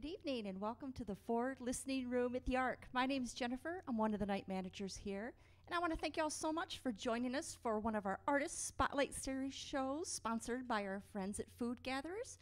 good evening and welcome to the Ford Listening Room at the Ark. My name is Jennifer. I'm one of the night managers here. And I want to thank you all so much for joining us for one of our Artist Spotlight Series shows sponsored by our friends at Food Gatherers.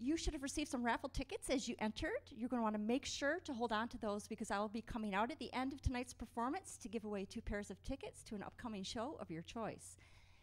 You should have received some raffle tickets as you entered. You're going to want to make sure to hold on to those because I will be coming out at the end of tonight's performance to give away two pairs of tickets to an upcoming show of your choice.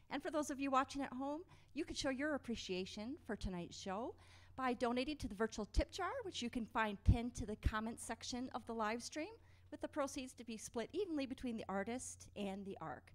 And for those of you watching at home, you could show your appreciation for tonight's show by donating to the virtual tip jar, which you can find pinned to the comment section of the live stream, with the proceeds to be split evenly between the artist and the Ark.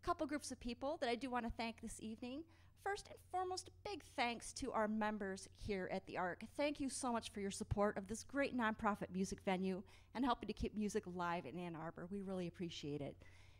A couple groups of people that I do want to thank this evening. First and foremost, big thanks to our members here at the Ark. Thank you so much for your support of this great nonprofit music venue and helping to keep music alive in Ann Arbor. We really appreciate it.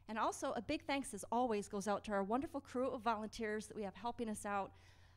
And also, a big thanks, as always, goes out to our wonderful crew of volunteers that we have helping us out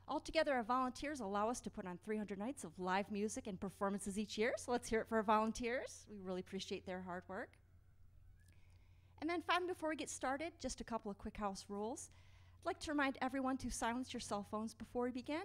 Altogether, our volunteers allow us to put on 300 nights of live music and performances each year, so let's hear it for our volunteers. We really appreciate their hard work. And then finally, before we get started, just a couple of quick house rules. I'd like to remind everyone to silence your cell phones before we begin,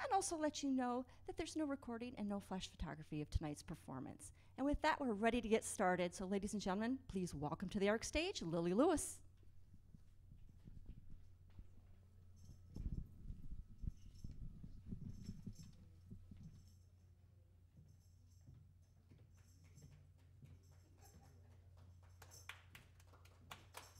and also let you know that there's no recording and no flash photography of tonight's performance. And with that, we're ready to get started. So ladies and gentlemen, please welcome to the ARK stage, Lilli Lewis.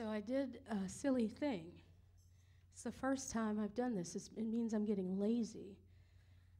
So I did a silly thing. It's the first time I've done this. It's, it means I'm getting lazy.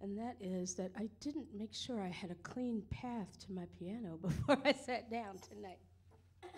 And that is that I didn't make sure I had a clean path to my piano before I sat down tonight.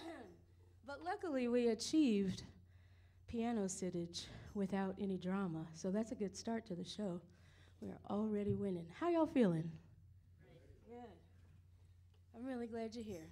but luckily, we achieved piano sittage without any drama. So that's a good start to the show. We're already winning. How y'all feeling? Good. I'm really glad you're here.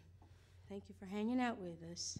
Thank you for hanging out with us.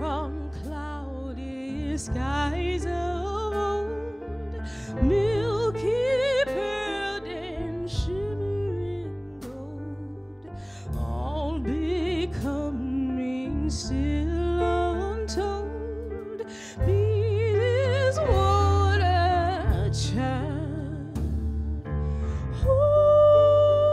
From cloudy skies oh,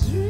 It's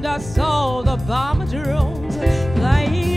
and I saw the bomber drones flying.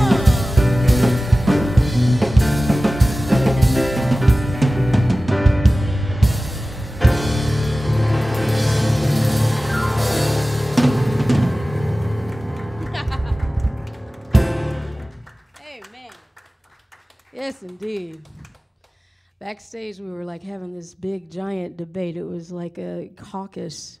backstage we were like having this big giant debate. It was like a caucus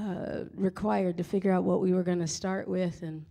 uh, required to figure out what we were going to start with, and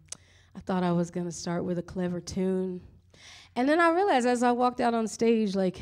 I thought I was going to start with a clever tune, and then I realized as I walked out on stage, like.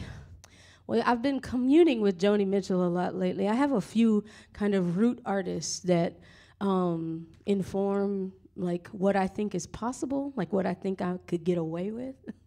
Well, I've been communing with Joni Mitchell a lot lately. I have a few kind of root artists that um, inform like what I think is possible, like what I think I could get away with.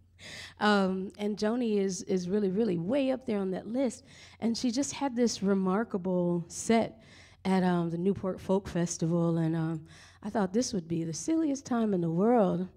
um, and Joni is is really really way up there on that list. And she just had this remarkable set at um, the Newport Folk Festival, and um, I thought this would be the silliest time in the world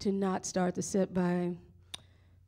to not start the set by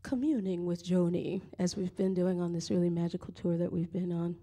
communing with Joni, as we've been doing on this really magical tour that we've been on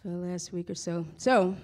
for the last week or so. So.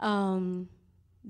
Um,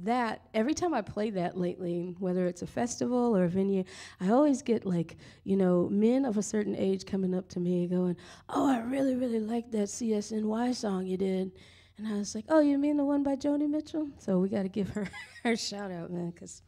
that every time I play that lately, whether it's a festival or a venue, I always get like, you know, men of a certain age coming up to me going, Oh, I really, really like that CSNY song you did. And I was like, Oh, you mean the one by Joni Mitchell? So we got to give her her shout out, man, because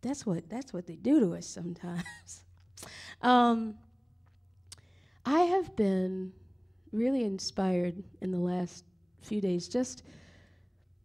that's what that's what they do to us sometimes. um, I have been really inspired in the last few days, just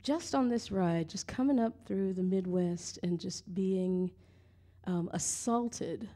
just on this ride, just coming up through the Midwest and just being um, assaulted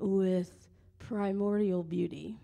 with primordial beauty.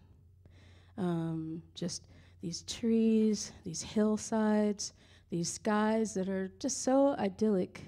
Um, just these trees, these hillsides, these skies that are just so idyllic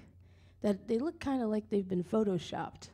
that they look kind of like they've been photoshopped,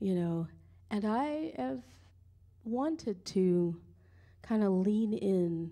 you know. And I have wanted to kind of lean in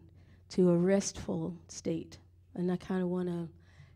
to a restful state. And I kind of want to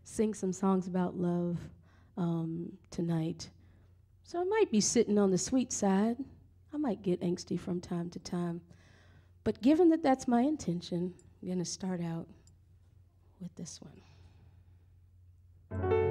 sing some songs about love um, tonight. So I might be sitting on the sweet side. I might get angsty from time to time. But given that that's my intention, I'm going to start out with this one.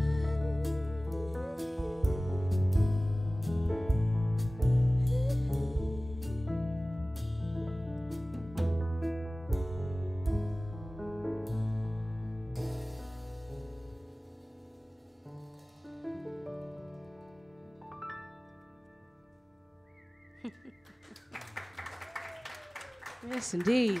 Yes, indeed.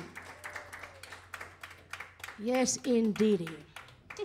Yes, indeedy.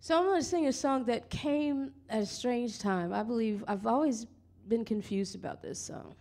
so I'm going to sing a song that came at a strange time. I believe I've always been confused about this song.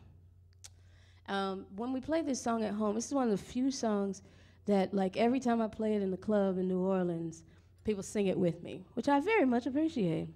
Um, when we play this song at home, this is one of the few songs that, like, every time I play it in the club in New Orleans, people sing it with me, which I very much appreciate.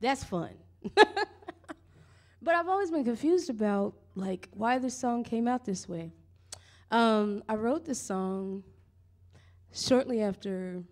That's fun. But I've always been confused about like why this song came out this way. Um, I wrote this song shortly after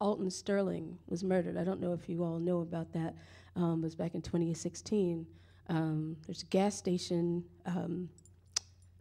Alton Sterling was murdered. I don't know if you all know about that. Um, it was back in 2016. Um, there's a gas station um,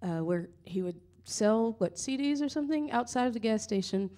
uh, where he would sell what CDs or something outside of the gas station,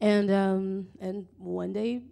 and um, and one day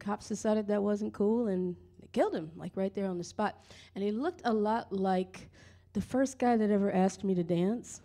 cops decided that wasn't cool and killed him like right there on the spot. And he looked a lot like the first guy that ever asked me to dance.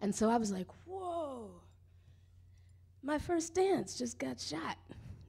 And so i was like whoa my first dance just got shot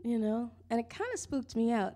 you know? And it kind of spooked me out.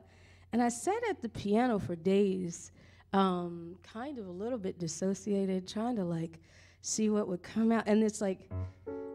And i sat at the piano for days um, kind of a little bit dissociated trying to like see what would come out. And it's like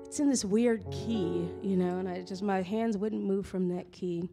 it's in this weird key, you know, and I just my hands wouldn't move from that key.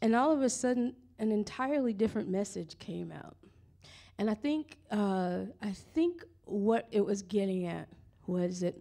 And all of a sudden, an entirely different message came out, and I think uh, I think what it was getting at was that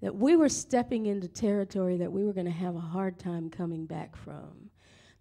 that we were stepping into territory that we were going to have a hard time coming back from,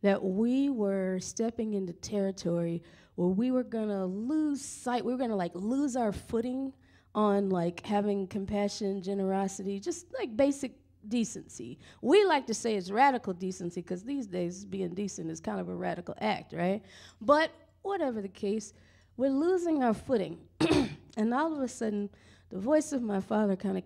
that we were stepping into territory where we were going to lose sight, we were going to like lose our footing on like having compassion, generosity, just like basic decency. We like to say it's radical decency because these days being decent is kind of a radical act, right? But whatever the case, we're losing our footing. and all of a sudden, the voice of my father kind of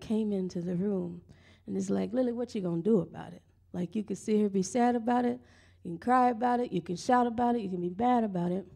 came into the room and it's like, Lilli, what you gonna do about it? Like you can sit here be sad about it, you can cry about it, you can shout about it, you can be bad about it,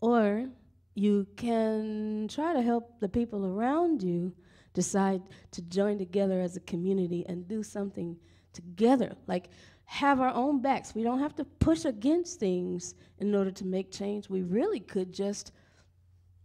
or you can try to help the people around you decide to join together as a community and do something together. Like have our own backs. We don't have to push against things in order to make change. We really could just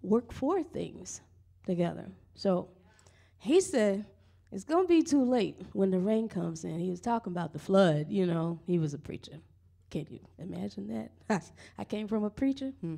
work for things together. So he said, it's going to be too late when the rain comes in. He was talking about the flood, you know. He was a preacher. Can you imagine that? I came from a preacher. Hmm.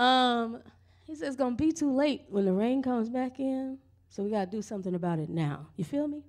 Um, he says it's gonna be too late when the rain comes back in, so we gotta do something about it now. You feel me?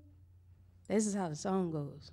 This is how the song goes.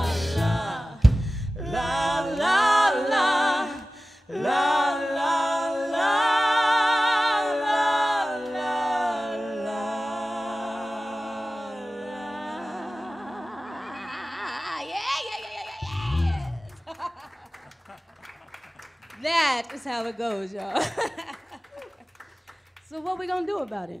How it goes, y'all. so what we gonna do about it?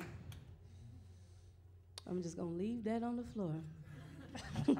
I'm just gonna leave that on the floor.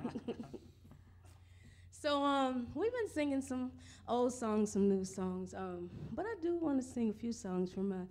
so um, we've been singing some old songs, some new songs, um, but I do want to sing a few songs from my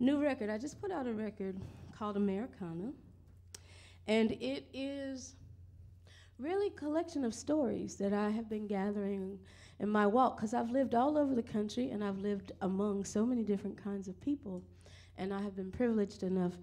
new record. I just put out a record called Americana, and it is really a collection of stories that I have been gathering in my walk because I've lived all over the country and I've lived among so many different kinds of people, and I have been privileged enough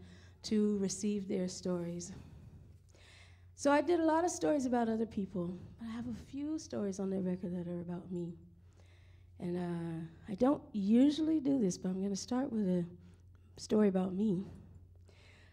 to receive their stories. So I did a lot of stories about other people, but I have a few stories on that record that are about me. And uh, I don't usually do this, but I'm going to start with a story about me.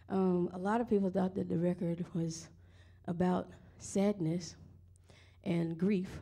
Um, a lot of people thought that the record was about sadness and grief,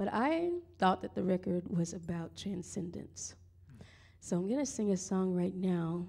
but I thought that the record was about transcendence. So I'm going to sing a song right now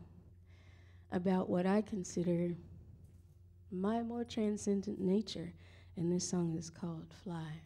about what I consider my more transcendent nature, and this song is called Fly.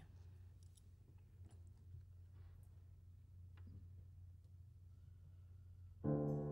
I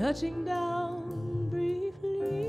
touching down briefly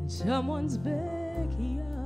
in someone's backyard.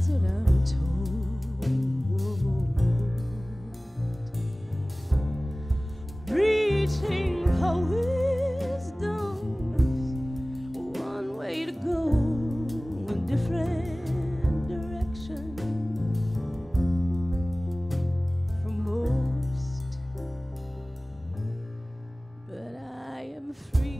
That's what I'm told.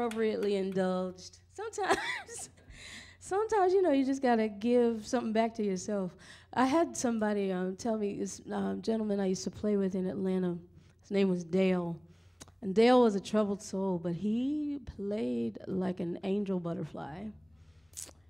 Appropriately indulged. Sometimes, sometimes you know you just gotta give something back to yourself. I had somebody um, tell me this um, gentleman I used to play with in Atlanta. His name was Dale. And Dale was a troubled soul, but he played like an angel butterfly.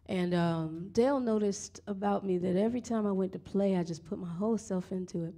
And um, Dale noticed about me that every time I went to play, I just put my whole self into it.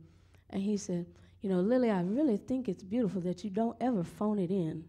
And he said, You know, Lilli, I really think it's beautiful that you don't ever phone it in,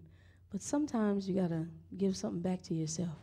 but sometimes you got to give something back to yourself.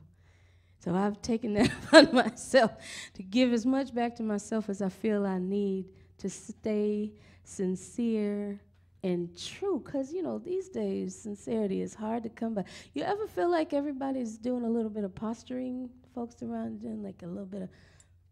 So I've taken that upon myself to give as much back to myself as I feel I need to stay sincere and true. Because you know these days sincerity is hard to come by. You ever feel like everybody's doing a little bit of posturing folks around doing like a little bit of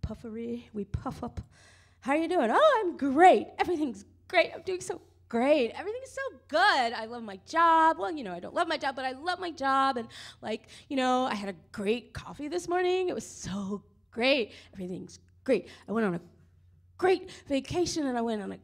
puffery? We puff up. How are you doing? Oh i'm great. Everything's great. I'm doing so great everything's so good i love my job well you know i don't love my job but i love my job and like you know i had a great coffee this morning it was so great everything's great i went on a great vacation and i went on a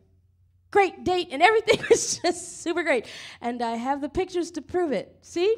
great date, and everything was just super great. And I have the pictures to prove it. See?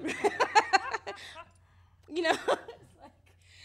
you know,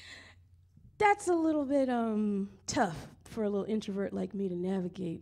that's a little bit um, tough for a little introvert like me to navigate.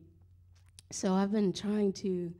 So I've been trying to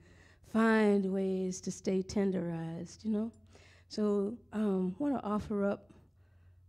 find ways to stay tenderized, you know? So um, I want to offer up,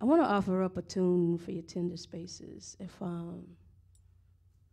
I want to offer up a tune for your tender spaces. If um,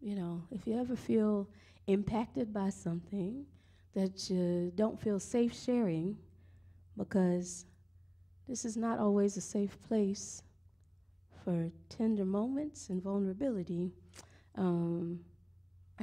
you know, if you ever feel impacted by something that you don't feel safe sharing, because this is not always a safe place for tender moments and vulnerability, um,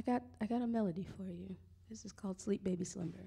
I got I got a melody for you. This is called Sleep Baby Slumber.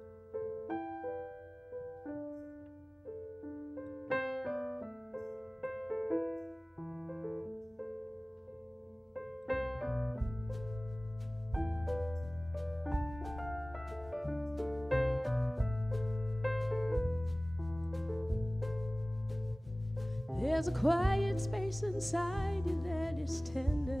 Inside you that is tender,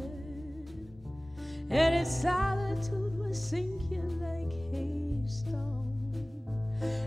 and its solitude will sink you like hailstone.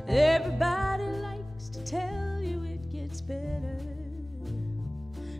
Everybody likes to tell you it gets better,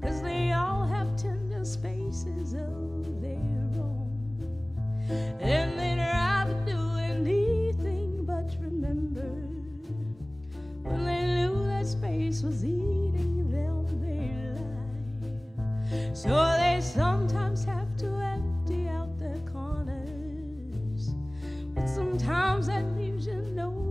cause they all have tender spaces of their own.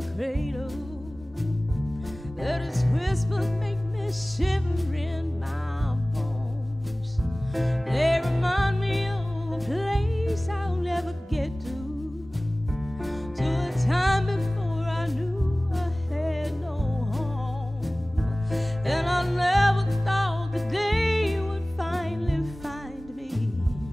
cradle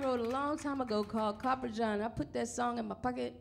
wrote a long time ago called Copper John. I put that song in my pocket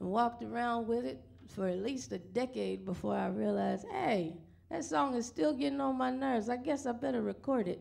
and walked around with it for at least a decade before I realized, hey, that song is still getting on my nerves. I guess I better record it.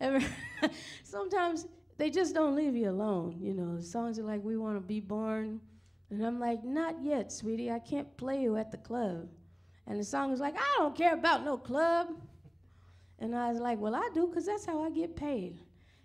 Sometimes they just don't leave you alone. You know, songs are like, We Want to Be Born. And I'm like, Not yet, sweetie. I can't play you at the club. And the song is like, I don't care about no club. And I was like, Well, I do, because that's how I get paid.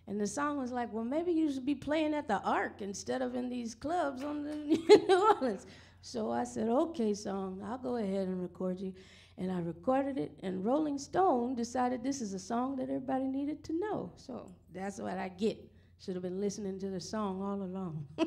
And the song was like, Well, maybe you should be playing at the Ark instead of in these clubs on the New Orleans. So I said, Okay, song, I'll go ahead and record you. And I recorded it, and Rolling Stone decided this is a song that everybody needed to know. So that's what I get. Should have been listening to the song all along.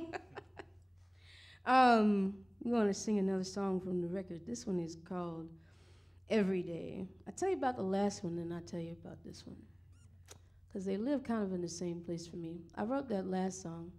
um, I'm going to sing another song from the record. This one is called Every Day. I tell you about the last one, then I tell you about this one. Because they live kind of in the same place for me. I wrote that last song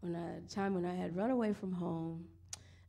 when I, time when I had run away from home,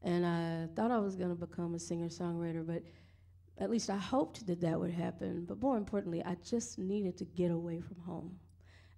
and I thought I was going to become a singer songwriter, but at least I hoped that that would happen. But more importantly, I just needed to get away from home.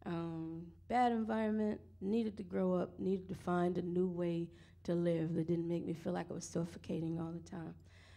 Um, bad environment, needed to grow up, needed to find a new way to live that didn't make me feel like I was suffocating all the time.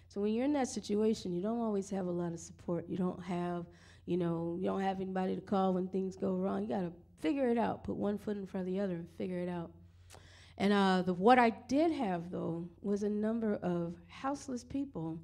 So when you're in that situation, you don't always have a lot of support. You don't have, you know, you don't have anybody to call when things go wrong. You got to figure it out. Put one foot in front of the other and figure it out. And uh, the, what I did have though was a number of houseless people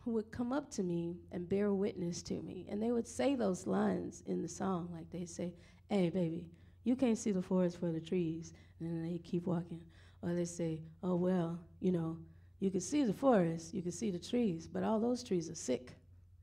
who would come up to me and bear witness to me. And they would say those lines in the song, like they say, Hey, baby, you can't see the forest for the trees. And they keep walking. Or they say, Oh, well, you know, you can see the forest, you can see the trees, but all those trees are sick,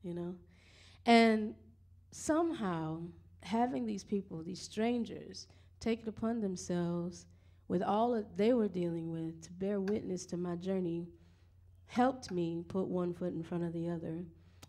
you know? And somehow, having these people, these strangers, take it upon themselves with all that they were dealing with to bear witness to my journey helped me put one foot in front of the other.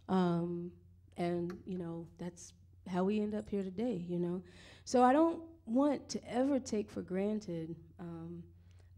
Um, and, you know, that's how we end up here today, you know. So I don't want to ever take for granted um,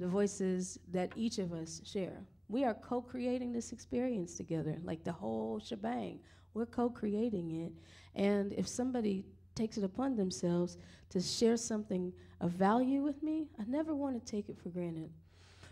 the voices that each of us share. We are co creating this experience together, like the whole shebang. We're co creating it. And if somebody takes it upon themselves to share something of value with me, I never want to take it for granted.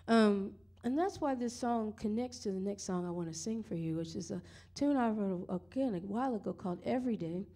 Um, and that's why this song connects to the next song I want to sing for you, which is a tune I wrote again a while ago called Every Day.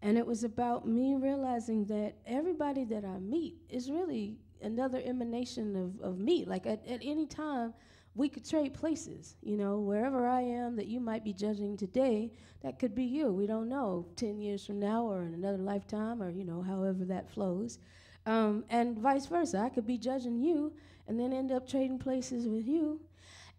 And it was about me realizing that everybody that I meet is really another emanation of, of me. Like at, at any time, we could trade places. You know, wherever I am that you might be judging today, that could be you. We don't know 10 years from now or in another lifetime or, you know, however that flows. Um, and vice versa. I could be judging you and then end up trading places with you.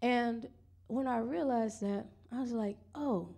And when I realized that, I was like, oh,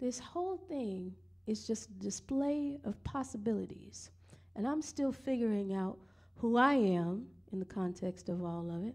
this whole thing is just a display of possibilities. And I'm still figuring out who I am in the context of all of it.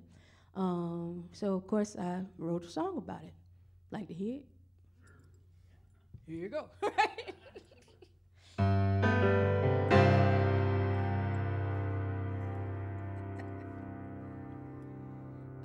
Um, so, of course, I wrote a song about it. Like to hear it? Here you go.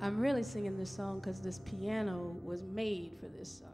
I'm really singing this song because this piano was made for this song.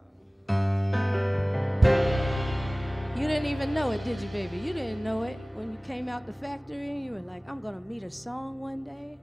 You didn't even know it, did you, baby? You didn't know it when you came out the factory and you were like, I'm going to meet a song one day.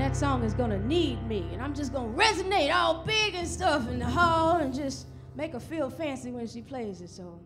That song is to need me. And I'm just to resonate all big and stuff in the hall and just make her feel fancy when she plays it. So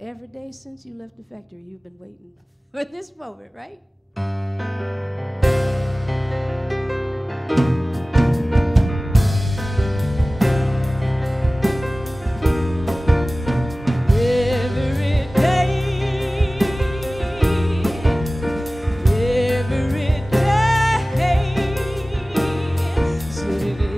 every day since you left the factory, you've been waiting for this moment, right?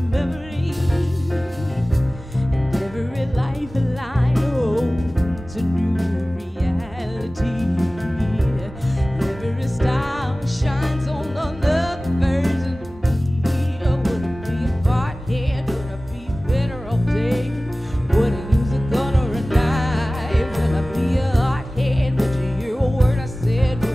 remember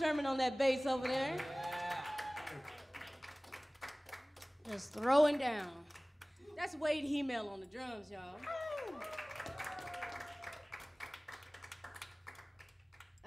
Sherman on that bass over there. Yeah. Just throwing down. That's Wade Hemel on the drums, y'all.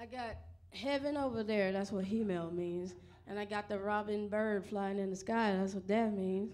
I got heaven over there, that's what Hemel means. And I got the robin bird flying in the sky, that's what that means.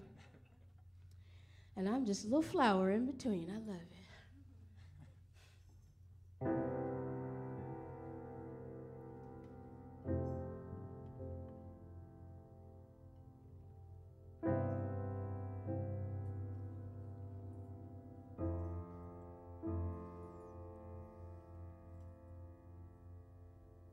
And I'm just a little flower in between. I love it.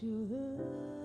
to her.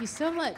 Thank you so much.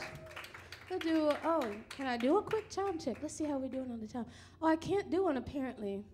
We'll do. Oh, can I do a quick time check? Let's see how we're doing on the time. Oh, I can't do one apparently.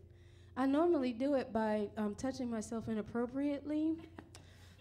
I normally do it by um, touching myself inappropriately,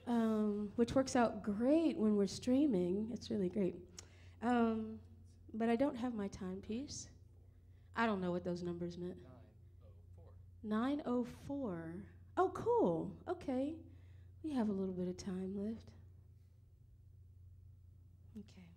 um, which works out great when we're streaming. It's really great. Um, but I don't have my timepiece. I don't know what those numbers meant. 904. Oh, cool. Okay. We have a little bit of time left. Okay.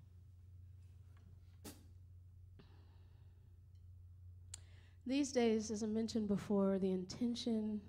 These days, as I mentioned before, the intention,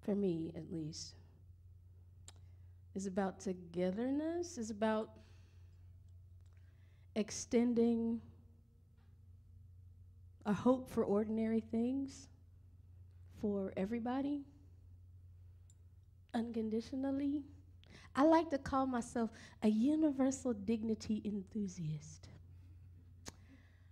for me at least, is about togetherness, is about extending a hope for ordinary things for everybody unconditionally. I like to call myself a universal dignity enthusiast.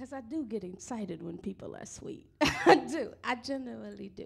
Because I do get excited when people are sweet. I do. I genuinely do.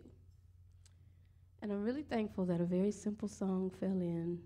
And I'm really thankful that a very simple song fell in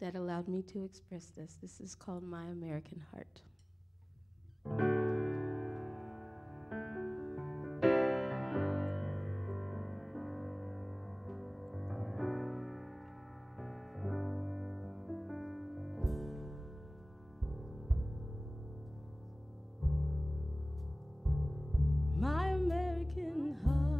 that allowed me to express this. This is called My American Heart.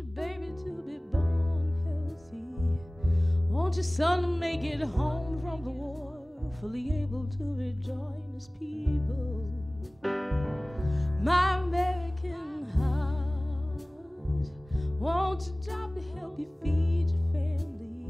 your baby to be born healthy. Won't your son make it home from the war, fully able to rejoin his people. My American heart, Won't you stop to help you feed your family.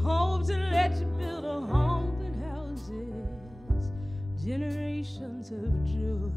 Hope to let you build a home that houses generations of joy.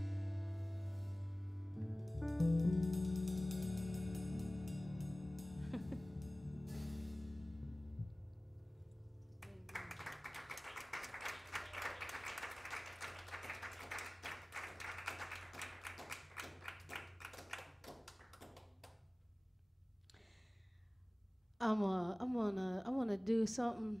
I'm uh, I'm gonna I'm gonna do something.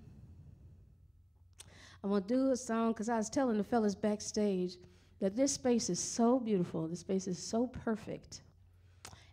I'm gonna do a song because I was telling the fellas backstage that this space is so beautiful. This space is so perfect,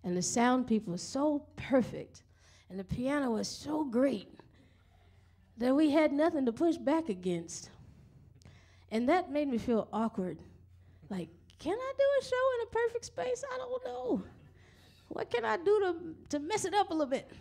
and the sound people are so perfect, and the piano was so great that we had nothing to push back against, and that made me feel awkward. Like, can I do a show in a perfect space? I don't know. What can I do to to mess it up a little bit?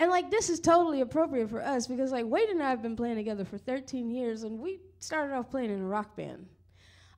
And like this is totally appropriate for us because like Wade and I have been playing together for 13 years, and we started off playing in a rock band,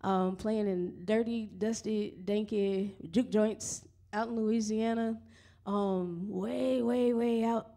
um, playing in dirty, dusty, danky juke joints out in Louisiana, um, way, way, way out,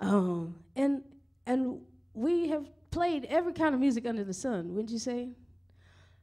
um, and and we have played every kind of music under the sun, wouldn't you say?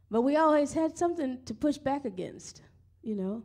But we always had something to push back against, you know,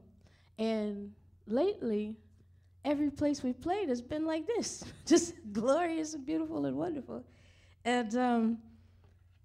and lately every place we've played has been like this, just glorious and beautiful and wonderful. And um,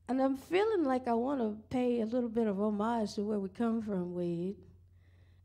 and I'm feeling like I want to pay a little bit of homage to where we come from, Wade.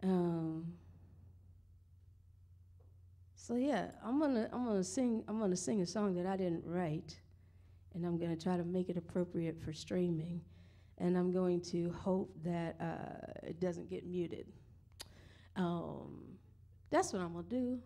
Um, so yeah, I'm gonna I'm gonna sing I'm gonna sing a song that I didn't write, and I'm gonna try to make it appropriate for streaming, and I'm going to hope that uh, it doesn't get muted. Um, that's what I'm gonna do.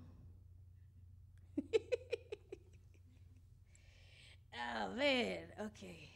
oh man, okay.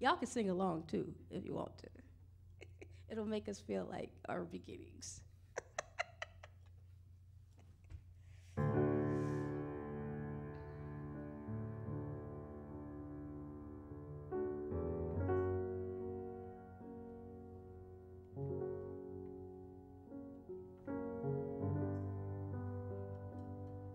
Y'all can sing along too if you want to. It'll make us feel like our beginnings.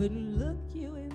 Couldn't look you in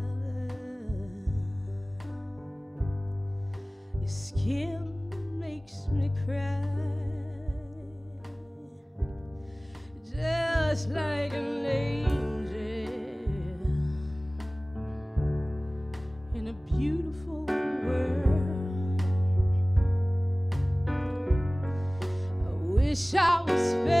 I wish I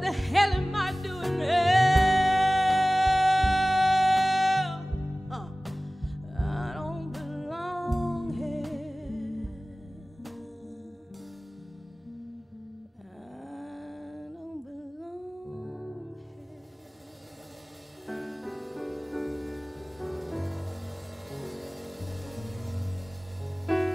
the hell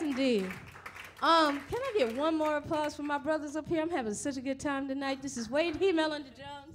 Yes, indeed. Um, can I get one more applause for my brothers up here? I'm having such a good time tonight. This is Wade He the Jones.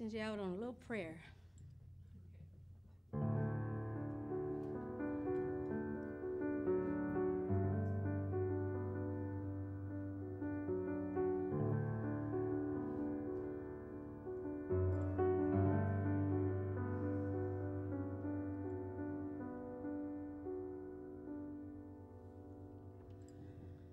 send you out on a little prayer.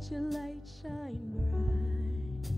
let your light shine bright.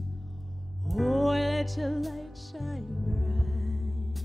Oh, let your light shine bright.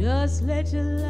Just let your light.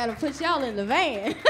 We might got to put y'all in the van.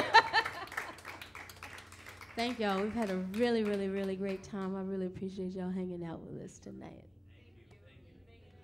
Thank y'all. We've had a really, really, really great time. I really appreciate y'all hanging out with us tonight.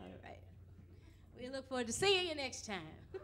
All right. We look forward to seeing you next time.